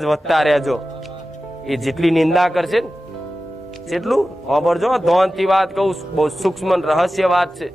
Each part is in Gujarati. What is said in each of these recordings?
વધતા રહેજો. એ જેટલી નિંદા કરશે ને, જેટલું સાંભળજો ધોનથી વાત કહું, બહુ સૂક્ષ્મ રહસ્ય વાત છે.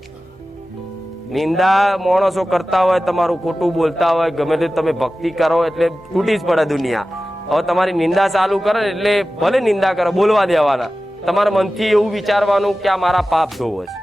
નિંદા માણસો કરતા હોય, તમારું ખોટું બોલતા હોય, ગમે તે તમે ભક્તિ કરો, એટલે તૂટી જ પડે દુનિયા. હવે તમારી નિંદા ચાલુ કરે એટલે ભલે નિંદા કરો, બોલવા દેવાના. તમારા મનથી એવું વિચારવાનું કે આ મારા પાપ ધોવો છે.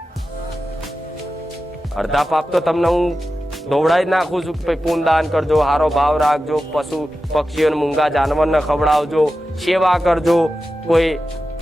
અડધા પાપ તો તમને હું દોવડાવી નાખું છું ભાઈ પૂન દાન કરજો, હારો ભાવ રાખજો, પશુ પક્ષીઓને મૂંગા જાનવરને ખવડાવજો, સેવા કરજો, કોઈ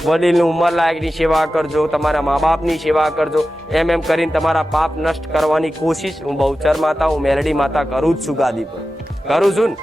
વડીલની ઉંમર લાયકની સેવા કરજો, તમારા મા બાપની સેવા કરજો, એમ એમ કરીને તમારા પાપ નષ્ટ કરવાની કોશિશ હું બહુચર માતા, હું મેલડી માતા કરું જ છું ગાદી પર. કરું છું ને.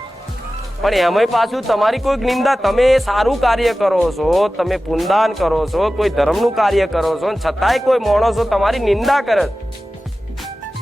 પણ એમાંય પાછું તમારી કોઈક નિંદા, તમે સારું કાર્ય કરો છો, તમે પુનદાન કરો છો, કોઈ ધર્મનું કાર્ય કરો છો, છતાંય કોઈ માણસો તમારી નિંદા કરે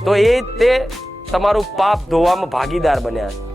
તો એ તે તમારું પાપ ધોવામાં ભાગીદાર બન્યા. છે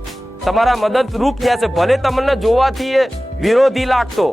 તમારા મદદરૂપ થયા છે. ભલે તમને જોવાથી એ વિરોધી લાગતો,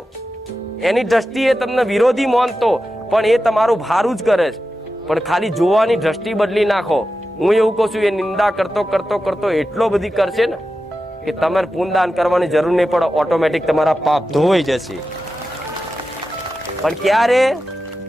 એની દ્રષ્ટિએ તમને વિરોધી માનતો, પણ એ તમારું ભારું જ કરે છે. પણ ખાલી જોવાની દ્રષ્ટિ બદલી નાખો. હું એવું કહું છું, એ નિંદા કરતો કરતો કરતો એટલો બધી કરશે ને, કે તમારે પૂનદાન કરવાની જરૂર નહીં પડે. ઓટોમેટિક તમારા પાપ ધોવાઈ જશે. પણ ક્યારે?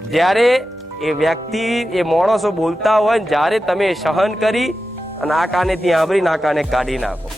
જ્યારે એ વ્યક્તિ, એ માણસો બોલતા હોય ને, જ્યારે તમે સહન કરી અને આ કાને ત્યાં આંબરી, ના કાને કાઢી નાખો.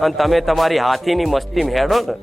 અને તમે તમારી હાથીની મસ્તી હેડો ને.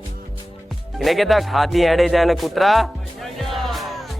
એને કહેતા હાથી હેડે જાય ને કૂતરા.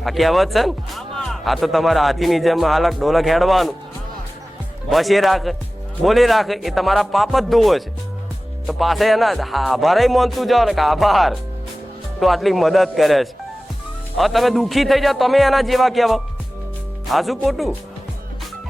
આ કહેવત છે ને? આ તો તમારા હાથીની જેમ હાલક ડોલક હેડવાનું. બસ એ રાખે, બોલી રાખે, એ તમારા પાપ જ ધોવો છે. તો પાસે એના આભાર માનતું જાઓ ને કે આભાર. તો આટલી મદદ કરે છે. હવે તમે દુઃખી થઈ જાઓ, તમે એના જેવા કહેવા. હા શું ખોટું.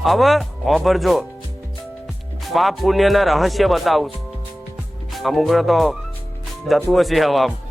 હવે હોભરજો. પાપ પુણ્યના રહસ્ય બતાવું છું. અમુક તો જતું હશે હવામાં.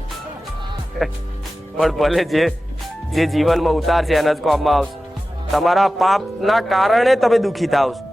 પણ ભલે જે જે જીવનમાં ઉતાર છે એના જ કોમમાં આવશે. તમારા પાપના કારણે તમે દુઃખી થાવ છો.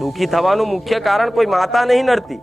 દુઃખી થવાનું મુખ્ય કારણ કોઈ માતા નહીં નડતી.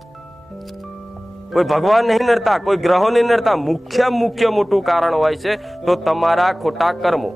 કોઈ ભગવાન નહીં નડતા, કોઈ ગ્રહો નહીં નડતા. મુખ્ય મુખ્ય મોટું કારણ હોય છે તો તમારા ખોટા કર્મો.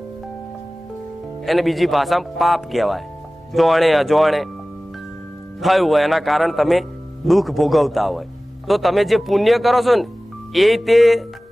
એને બીજી ભાષામાં પાપ કહેવાય. જોણે, અજોણે. થયું હોય, એના કારણ તમે દુઃખ ભોગવતા હોય. તો તમે જે પુણ્ય કરો છો ને, એ તે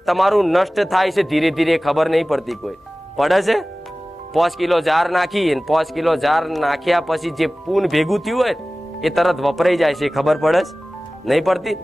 તમારું નષ્ટ થાય છે, ધીરે ધીરે ખબર નહીં પડતી કોઈ. પડે છે? પાંચ કિલો જાર નાખી પાંચ કિલો જાર નાખ્યા પછી જે પૂન ભેગું થયું હોય એ તરત વપરાઈ જાય છે ખબર પડે છે? નહીં પડતી?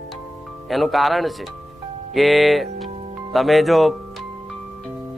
એનું કારણ છે કે તમે જો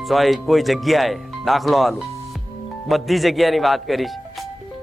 સોય કોઈ જગ્યાએ દાખલો આલું, બધી જગ્યાની વાત કરીશ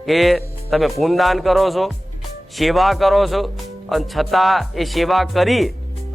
કે તમે પૂનદાન કરો છો સેવા કરો છો અને છતાં એ સેવા કરી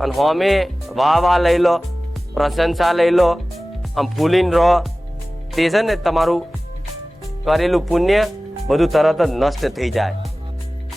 અને હોમે વાહ વાહ લઈ લો, પ્રશંસા લઈ લો, આમ ફૂલીને રહો. તે છે ને તમારું કરેલું પુણ્ય બધું તરત જ નષ્ટ થઈ જાય.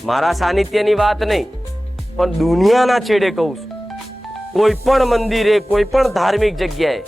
મારા સાનિધ્યની વાત નહીં, પણ દુનિયાના છેડે કહું છું. કોઈ પણ મંદિરે, કોઈ પણ ધાર્મિક જગ્યાએ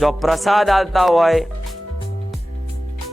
જો પ્રસાદ આલતા હોય,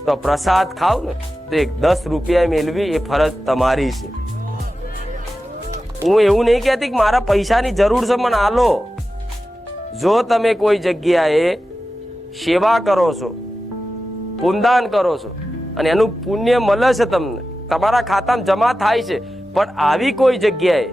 તો પ્રસાદ ખાવ ને, તો એક દસ રૂપિયા મેળવી એ ફરજ તમારી છે. હું એવું નહીં કહેતી કે મારા પૈસાની જરૂર છે, મને આલો. જો તમે કોઈ જગ્યાએ સેવા કરો છો, પુનદાન કરો છો, અને એનું પુણ્ય મળે છે તમને, તમારા ખાતામાં જમા થાય છે, પણ આવી કોઈ જગ્યાએ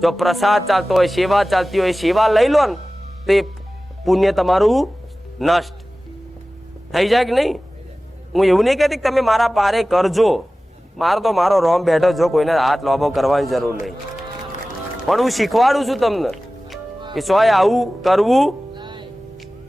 જો પ્રસાદ ચાલતો હોય, સેવા ચાલતી હોય, સેવા લઈ લો ને, તો પુણ્ય તમારું નષ્ટ. થઈ જાય કે નહીં? હું એવું નહીં કહેતી તમે મારા પારે કરજો. મારો તો મારો રોમ બેઠો જો કોઈને હાથ લોભો કરવાની જરૂર નહીં. પણ હું શીખવાડું છું તમને કે સોય આવું કરવું.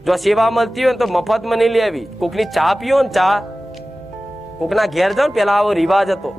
જો સેવા મળતી હોય ને તો મફતમાં નહીં લેવી કોકની ચા પીઓ ને ચા. કોકના ઘેર જાઓ ને પેલા આવો રિવાજ હતો.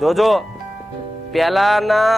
જોજો પહેલાના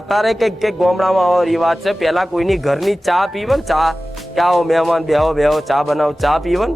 અત્યારે કંઈક કંઈક ગામડામાં આવો રિવાજ છે. પેલા કોઈની ઘરની ચા પીવે ને ચા. કે આવો મહેમાન બેહો બેહો, ચા બનાવો, ચા પીવે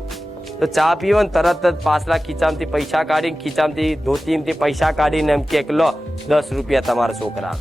તો ચા પીવે ને તરત જ પાછલા ખીચામથી પૈસા કાઢીને ખીચામથી ધોતીમાંથી પૈસા કાઢીને એમ કે લો, દસ રૂપિયા તમારા છોકરા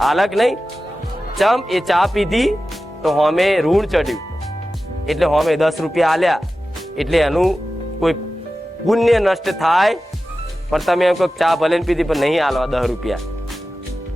હાલક નહીં. ચમ, એ ચા પીધી તો હોમે ઋણ ચડ્યું. એટલે હોમે દસ રૂપિયા આલ્યા. એટલે એનું કોઈ પુણ્ય નષ્ટ થાય. પણ તમે એમ કહો ચા ભલે પીધી, પણ નહીં આલવા દસ રૂપિયા.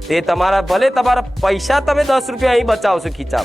તે તમારા, ભલે તમારા પૈસા તમે દસ રૂપિયા અહીં બચાવશો ખીચા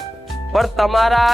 પણ તમારા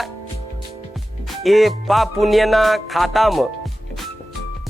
એ પાપ પુણ્યના ખાતામાં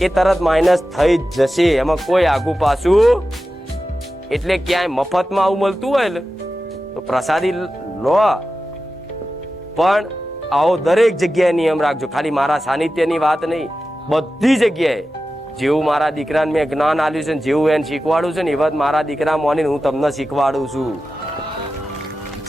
એ તરત માઇનસ થઈ જ જશે. એમાં કોઈ આગુ પાછું એટલે ક્યાંય મફતમાં આવું મળતું હોય ને, તો પ્રસાદી લો પણ આવો દરેક જગ્યાએ નિયમ રાખજો. ખાલી મારા સાનિધ્યની વાત નહીં, બધી જગ્યાએ. જેવું મારા દીકરાને મેં જ્ઞાન આપ્યું છે ને, જેવું એને શીખવાડું છે ને, એવા જ મારા દીકરા મોની હું તમને શીખવાડું છું.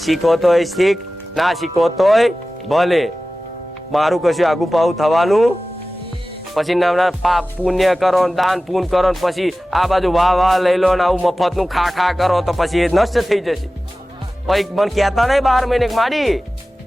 શીખો તોય શીખ, ના શીખો તોય ભલે. મારું કશું આગુ પાવું થવાનું પછી પાપ પુણ્ય કરો, દાન પૂન કરો પછી આ બાજુ વાહ વાહ લઈ લો ને આવું મફતનું ખા ખા કરો તો પછી એ નષ્ટ થઈ જશે. પછી મને કહેતા નહીં બાર મહિને માડી,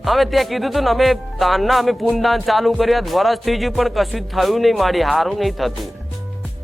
અમે ત્યાં કીધું હતું ને અમે તાનના અમે પૂનદાન ચાલુ કર્યા વરસ થઈ ગયું, પણ કશું થયું નહીં માડી સારું નહીં થતું.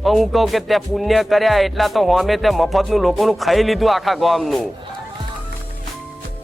હું કહું કે ત્યાં પુણ્ય કર્યા, એટલા તો હોમે ત્યાં મફતનું લોકોનું ખાઈ લીધું આખા ગામનું.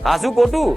હા, શું ખોટું?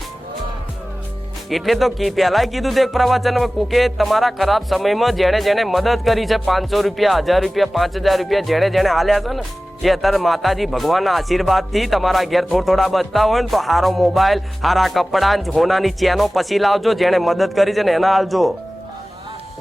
એટલે તો કી- કીધું હતું એક પ્રવચનમાં કે તમારા ખરાબ સમયમાં જેણે જેણે મદદ કરી છે, પાંચસો રૂપિયા, હજાર રૂપિયા, પાંચ હજાર રૂપિયા, જેણે જેણે હાલ્યા છે ને, એ અત્યારે માતાજી ભગવાનના આશીર્વાદથી તમારા ઘેર થોડા થોડા બચતા હોય ને, તો હારો મોબાઈલ, હારા કપડાં હોનાની ચેનો પછી લાવજો, જેણે મદદ કરી છે ને, એના હાલજો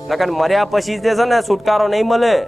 નકર મર્યા પછી જે છે ને, છુટકારો નહીં મળે.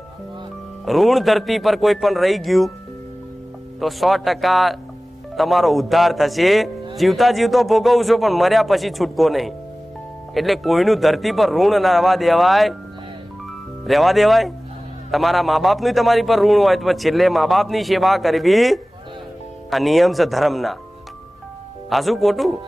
ઋણ ધરતી પર કોઈ પણ રહી ગયું, તો સો ટકા તમારો ઉદ્ધાર થશે. જીવતા જીવતો ભોગવશો પણ મર્યા પછી છૂટકો નહીં. એટલે કોઈનું ધરતી પર ઋણ ના રહેવા દેવાય. રહેવા દેવાય? તમારા મા બાપનું તમારી પર ઋણ હોય તો છેલ્લે મા બાપની સેવા કરવી આ નિયમ છે ધર્મના. આ શું ખોટું?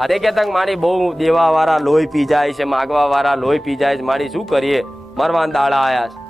અરે કહેતા મારી બહુ દેવા વાળા લોહી પી જાય છે માગવા વાળા લોહી પી જાય છે, મારી શું કરીએ? મરવાન દાડા આયા છે.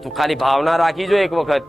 તું ખાલી ભાવના રાખી જો એક વખત.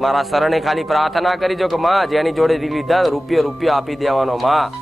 મારા શરણે ખાલી પ્રાર્થના કરી જો કે માં, જેની જોડે લીધા રૂપિયો રૂપિયો આપી દેવાનો માં.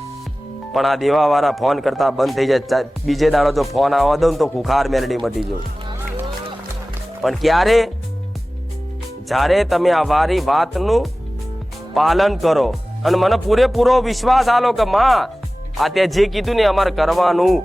પણ આ દેવાવાળા ફોન કરતા બંધ થઈ જાય. બીજે દાડો જો ફોન આવવા દઉં તો ખુખાર મેલડી મટી જવું. પણ ક્યારે? જ્યારે તમે આ વારી વાતનું પાલન કરો અને મને પૂરેપૂરો વિશ્વાસ આલો કે માં, આ તે જે કીધું ને અમારે કરવાનું.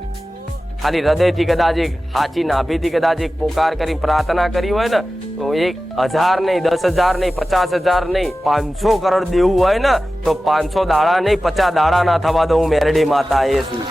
ખાલી હૃદયથી કદાચ એક હાચી નાભીથી કદાચ એક પોકાર કરી પ્રાર્થના કરી હોય ને તો એક હજાર નહીં, દસ હજાર નહીં, પચાસ હજાર નહીં, પાંચસો કરોડ દેવું હોય ને, તો પાંચસો દાડા નહીં, પચાસ દાડા ના થવા દઉં મેરડી માતા એ શું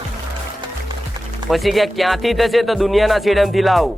પછી કે ક્યાંથી થશે તો દુનિયાના છેડેમથી લાવું?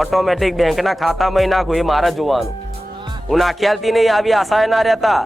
ઓટોમેટિક બેંકના ખાતામાં નાખું, એ મારે જોવાનું. હું નાખ્યાલથી નહીં આવી, આશાએ ના રહેતા.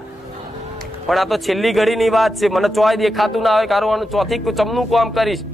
પણ આ તો છેલ્લી ઘડીની વાત છે, મને ચોય દેખાતું ના હોય, કારણ ચોથી ચમનું કામ કરીશ.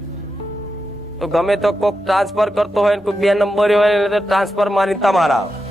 તો ગમે તો કોક ટ્રાન્સફર કરતો હોય ને કોઈ બે નંબર હોય તો ટ્રાન્સફર મારી તમારા હાજુ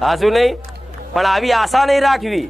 હા શું નહીં? પણ આવી આશા નહીં રાખવી.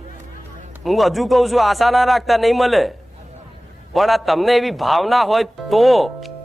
હું હજુ કહું છું આશા ના રાખતા નહીં મળે. પણ આ તમને એવી ભાવના હોય તો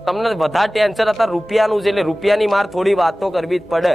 તમને વધારે ટેન્શન હતા રૂપિયાનું છે એટલે રૂપિયાની માર થોડી વાતો કરવી જ પડે.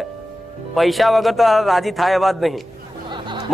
પૈસા વગર તો રાજી થાય એવા જ નહીં.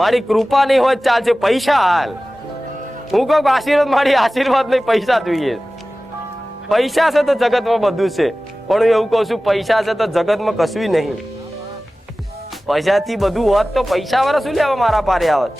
મારી કૃપા નહીં હોય ચાલશે પૈસા હાલ. હું કહું આશીર્વાદ મારી આશીર્વાદ નહીં પૈસા જોઈએ. પૈસા છે તો જગતમાં બધું છે. પણ હું એવું કહું છું, પૈસા છે તો જગતમાં કશું નહીં. પૈસાથી બધું હોત તો પૈસા વાળા શું લેવા મારા પારે આવત?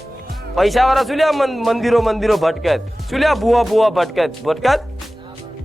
પૈસા વાળા શું લેવા મંદિરો મંદિરો ભટકેત? શું લેવા ભૂવા ભૂવા ભટકેત? ભટકેત?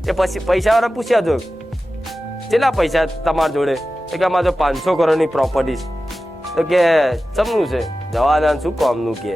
એ પછી પૈસા વાળા પૂછ્યા જો કેટલા પૈસા તમારા જોડે? તો કે અમારે પાંચસો કરોડની પ્રોપર્ટી તો કે, ચમનું છે? જવાદાન શું કોમનું કે?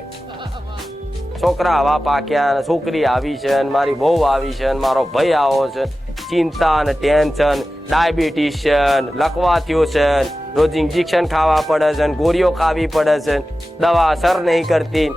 છોકરા આવા પાક્યા ને છોકરી આવી છે મારી બહુ આવી છે ને મારો ભાઈ આવો છે. ચિંતા ને ટેન્શન, ડાયાબિટીસ છે લકવા થયો છે રોજ ઇન્જેક્શન ખાવા પડે છે ને ગોળીઓ ખાવી પડે છે દવા અસર નહીં કરતી.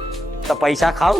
તો પૈસા ખાવ.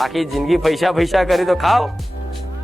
આખી જિંદગી પૈસા પૈસા કરી તો ખાવ.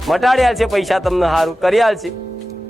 મટાડ્યા છે પૈસા તમને સારું કર્યા છે.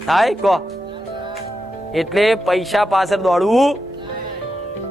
થાય, કહો. એટલે પૈસા પાછળ દોડવું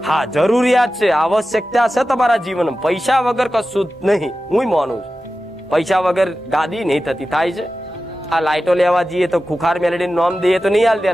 હા, જરૂરિયાત છે, આવશ્યકતા છે તમારા જીવનમાં. પૈસા વગર કશું જ નહીં. હું માનું છું. પૈસા વગર ગાદી નહીં થતી. થાય છે? આ લાઈટો લેવા જઈએ તો ખુખાર મેલેડી નોમ દઈએ તો નહીં હાલ દે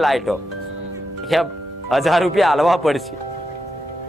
એમ હજાર રૂપિયા હાલવા પડશે.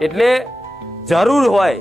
એટલે જરૂર હોય,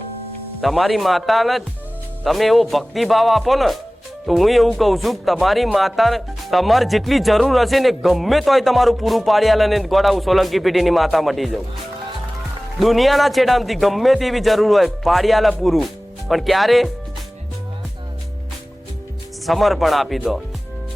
તમારી માતાને તમે એવો ભક્તિભાવ આપો ને, તો હું એવું કહું છું કે તમારી માતાને તમારે જેટલી જરૂર હશે ને ગમે તોય તમારું પૂરું પાડી આલે ને ગોડા સોલંકી પેઢીની માતા મટી જાઉં. દુનિયાના છેડામાંથી ગમે તેવી જરૂર હોય, પાડિયાલા પૂરું. પણ ક્યારે? સમર્પણ આપી દો.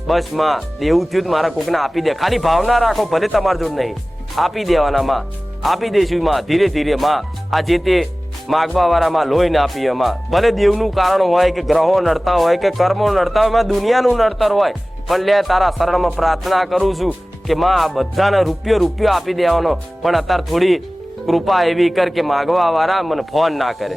બસમાં, દેવું થયું મારા કોકને આપી દે. ખાલી ભાવના રાખો, ભલે તમારા જોડ નહીં. આપી દેવાના માં. આપી દઈશું માં. ધીરે ધીરે માં. આ જે તે માગવા વાળામાં લોહીને આપીએ માં. ભલે દેવનું કારણ હોય કે ગ્રહો નડતા હોય કે કર્મો નડતા હોય, એમાં દુનિયાનું નડતર હોય. પણ લે, તારા શરણમાં પ્રાર્થના કરું છું કે માં આ બધાને રૂપિયો રૂપિયો આપી દેવાનો. પણ અત્યારે થોડી કૃપા એવી કર કે માગવા વાળા મને ફોન ના કરે.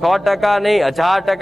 સો ટકા નહીં, હજાર ટકા